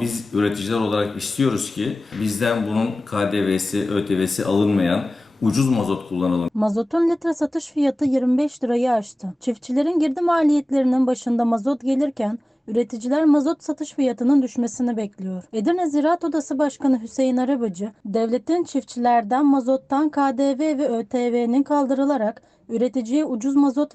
Biz üreticiler olarak istiyoruz ki bizden bunun KDV'si, ÖTV'si alınmayan ucuz mazot kullanalım. Mazotun litre satış fiyatı 25 lirayı aştı. Çiftçilerin girdi maliyetlerinin başında mazot gelirken üreticiler mazot satış fiyatının düşmesini bekliyor. Edirne Ziraat Odası Başkanı Hüseyin Arabacı, devletin çiftçilerden mazottan KDV ve ÖTV'nin kaldırılarak üreticiye ucuz mazot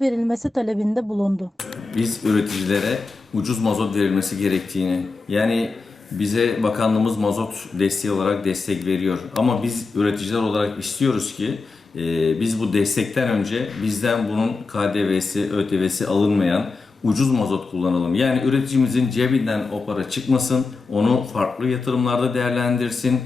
verilmesi talebinde bulundu. Biz üreticilere ucuz mazot verilmesi gerektiğini yani bize bakanlığımız mazot desteği olarak destek veriyor. Ama biz üreticiler olarak istiyoruz ki e, biz bu destekten önce bizden bunun KDV'si, ÖTV'si alınmayan ucuz mazot kullanalım. Yani üreticimizin cebinden o para çıkmasın, onu farklı yatırımlarda değerlendirsin,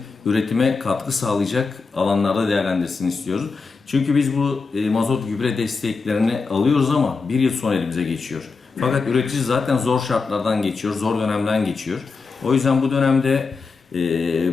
üretime katkı sağlayacak alanlarda değerlendirsin istiyoruz. Çünkü biz bu e, mazot gübre desteklerini alıyoruz ama bir yıl sonra elimize geçiyor. Fakat üretici zaten zor şartlardan geçiyor, zor dönemden geçiyor. O yüzden bu dönemde e,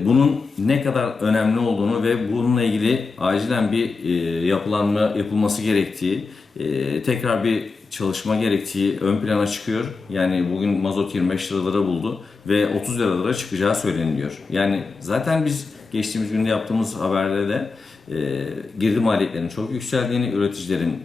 bunun ne kadar önemli olduğunu ve bununla ilgili acilen bir e, yapılanma yapılması gerektiği, e, tekrar bir çalışma gerektiği ön plana çıkıyor. Yani bugün mazot 25 liralara buldu ve 30 liralara çıkacağı söyleniliyor. Yani zaten biz geçtiğimiz günde yaptığımız haberde de e, girdi maliyetlerinin çok yükseldiğini, üreticilerin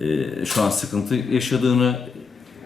e, şu an sıkıntı yaşadığını,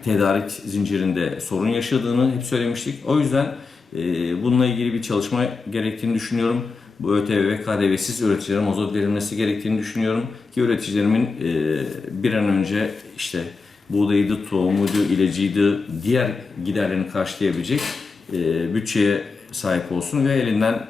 tedarik zincirinde sorun yaşadığını hep söylemiştik. O yüzden e, bununla ilgili bir çalışma gerektiğini düşünüyorum. Bu ÖTV ve KDV'siz üreticilere mazot verilmesi gerektiğini düşünüyorum ki üreticilerimin e, bir an önce işte buğdayıydı, tohumuydu, ilacıydı, diğer giderlerini karşılayabilecek e, bütçeye sahip olsun ve elinden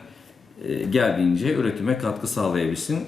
e, geldiğince üretime katkı sağlayabilsin.